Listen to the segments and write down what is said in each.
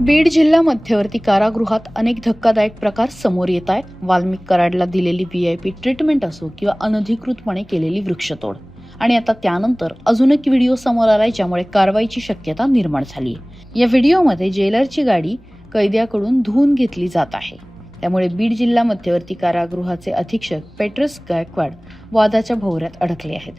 बीड जिल्हा मध्यवर्ती कारागृहात अनेक धक्कादायक प्रकार समोर येत आहेत. वाल्मिक कराडला दिलेली व्ही आय पी ट्रीटमेंट असो किंवा अनधिकृतपणे केलेली वृक्षतोड. आणि आता त्यानंतर अजून एक व्हिडिओ समोर आलाय ज्यामुळे कारवाईची शक्यता निर्माण झाली या व्हिडिओमध्ये जेलरची गाडी कैद्याकडून धुवून घेतली जात आहे. त्यामुळे बीड जिल्हा मध्यवर्ती कारागृहाचे अधीक्षक पेट्रस गायकवाड वादाच्या भोवऱ्यात अडकले आहेत.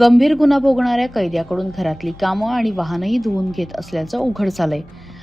गंभीर गुन्हा भोगणाऱ्या कैद्याकडून घरातली कामं आणि वाहनही धुवून घेत असल्याचं उघड झालंय.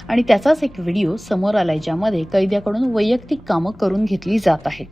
आणि त्याचाच एक व्हिडिओ समोर आलाय ज्यामध्ये कैद्याकडून वैयक्तिक कामं करून घेतली जात आहेत.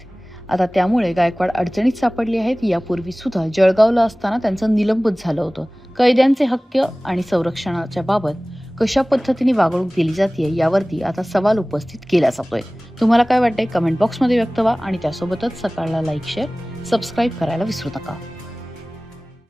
आता त्यामुळे गायकवाड अडचणीत सापडली आहेत. यापूर्वी सुद्धा जळगावला असताना त्यांचं निलंबित झालं होतं. कैद्यांचे हक्क आणि संरक्षणाच्या बाबत कशा पद्धतीने वागणूक दिली जाते यावरती आता सवाल उपस्थित केला जातोय. तुम्हाला काय वाटतंय? कमेंट बॉक्समध्ये व्यक्त व्हा आणि त्यासोबतच सकाळला लाईक शेअर सबस्क्राईब करायला विसरू नका.